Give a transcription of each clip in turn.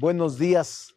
Buenos días.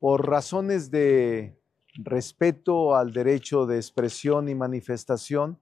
Por razones de respeto al derecho de expresión y manifestación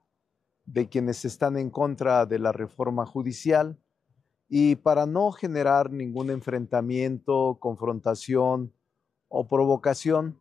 de quienes están en contra de la reforma judicial y para no generar ningún enfrentamiento, confrontación o provocación,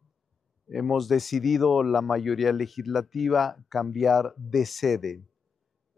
hemos decidido la mayoría legislativa cambiar de sede.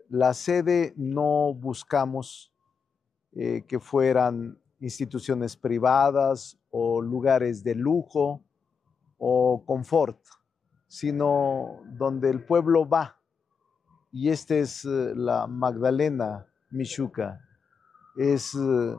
La sede no buscamos eh, que fueran instituciones privadas o lugares de lujo o confort, sino donde el pueblo va. Y esta es eh, la Magdalena Michuca. Es eh,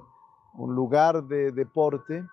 un lugar de deporte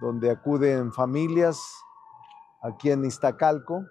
donde acuden familias aquí en Iztacalco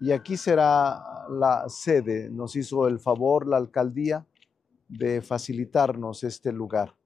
y aquí será la sede. Nos hizo el favor la alcaldía de facilitarnos este lugar.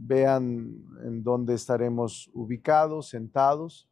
Vean en dónde estaremos ubicados, sentados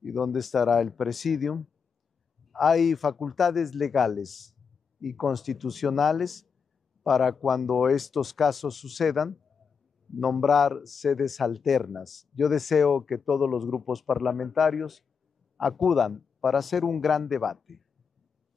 y dónde estará el presidium. Hay facultades legales y constitucionales para cuando estos casos sucedan, nombrar sedes alternas. Yo deseo que todos los grupos parlamentarios acudan para hacer un gran debate,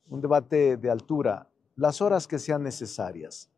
un debate de altura, las horas que sean necesarias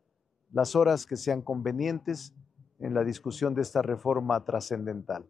las horas que sean convenientes en la discusión de esta reforma trascendental.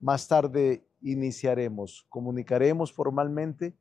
Más tarde iniciaremos, comunicaremos formalmente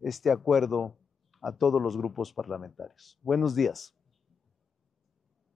este acuerdo a todos los grupos parlamentarios. Buenos días.